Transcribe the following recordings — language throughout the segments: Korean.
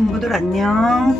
친구들 안녕.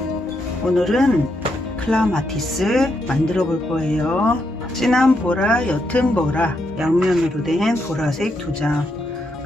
오늘은 클라마티스 만들어 볼 거예요. 진한 보라, 옅은 보라, 양면으로 된 보라색 두 장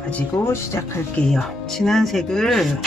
가지고 시작할게요. 진한 색을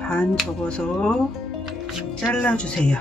반 접어서 잘라주세요.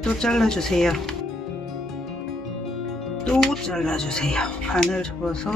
또 잘라주세요. 또 잘라주세요. 반을 접어서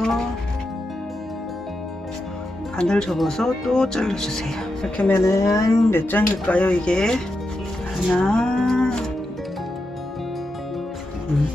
반을 접어서 또 잘라주세요. 이렇게 하면은 몇 장일까요, 이게? 하나,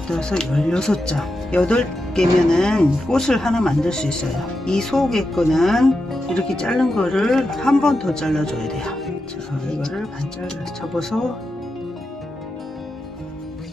열다섯, 열여섯 장. 여덟 개면은 꽃을 하나 만들 수 있어요. 이 속에 거는 이렇게 자른 거를 한 번 더 잘라줘야 돼요. 자, 이거를 반 잘라 접어서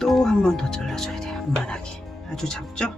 또 한 번 더 잘라줘야 돼요. 만하게. 아주 작죠?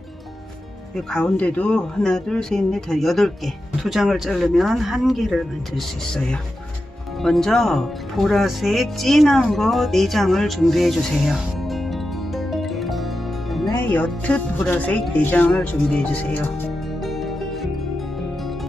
이 가운데도 하나, 둘, 셋, 넷, 다섯, 여덟 개. 두 장을 자르면 한 개를 만들 수 있어요. 먼저 보라색 진한 거네 장을 준비해 주세요. 그다음에 옅은 보라색 네 장을 준비해 주세요.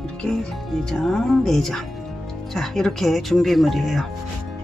이렇게 네 장, 네 장. 자, 이렇게 준비물이에요.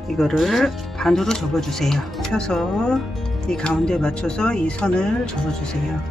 이거를 반으로 접어 주세요. 펴서 이 가운데 맞춰서 이 선을 접어 주세요.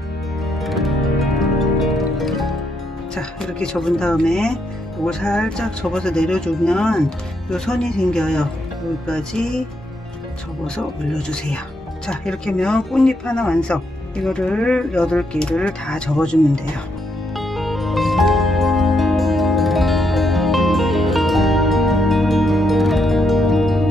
자 이렇게 접은 다음에 이걸 살짝 접어서 내려주면 이 선이 생겨요. 여기까지 접어서 올려주세요. 자 이렇게 하면 꽃잎 하나 완성. 이거를 8개를 다 접어주면 돼요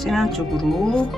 진한 쪽으로.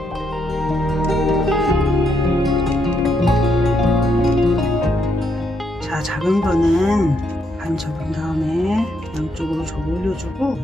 자, 작은 거는 반 접은 다음에 양쪽으로 접어 올려주고,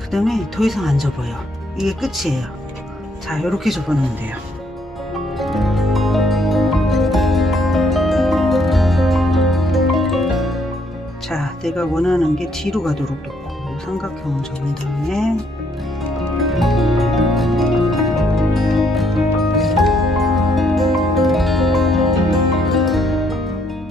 그 다음에 더 이상 안 접어요. 이게 끝이에요. 자, 이렇게 돼요. 자, 내가 원하는 게 뒤로 가도록 놓고 삼각형을 접은 다음에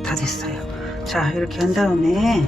다 됐어요. 자, 이렇게 한 다음에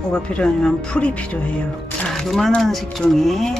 뭐가 필요하냐면 풀이 필요해요. 자, 요만한 색종이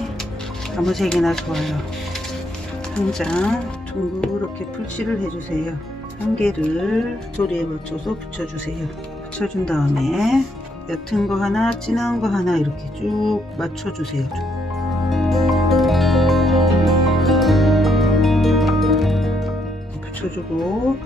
아무 색이나 좋아요. 한 장 둥그렇게 풀칠을 해주세요. 한 개를 소리에 맞춰서 붙여주세요. 붙여준 다음에 옅은 거 하나, 진한 거 하나 이렇게 쭉 맞춰주세요. 붙여주고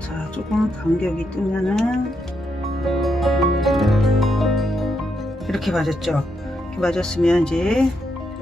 자 조금 간격이 뜨면은 이렇게 맞았죠? 이렇게 맞았으면 이제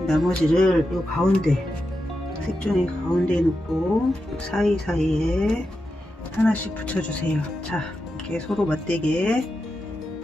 나머지를 이 가운데 색종이 가운데에 놓고 사이사이에 하나씩 붙여주세요. 자 이렇게 서로 맞대게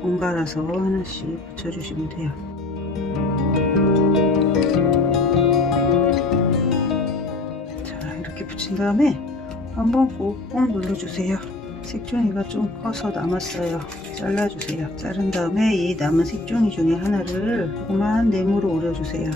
번갈아서 하나씩 붙여주시면 돼요. 자 이렇게 붙인 다음에 한번 꾹꾹 눌러주세요. 색종이가 좀 커서 남았어요. 잘라주세요. 자른 다음에 이 남은 색종이 중에 하나를 조그만 네모로 오려주세요.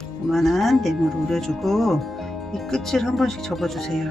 조그만한 네모로 오려주고 이 끝을 한 번씩 접어주세요.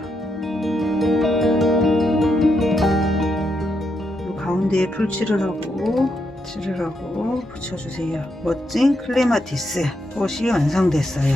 이 가운데에 풀칠을 하고 칠을 하고 붙여주세요. 멋진 클레마티스 꽃이 완성됐어요.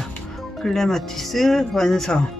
클레마티스 완성.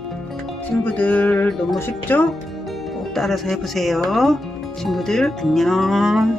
친구들 너무 쉽죠? 꼭 따라서 해보세요. 친구들 안녕.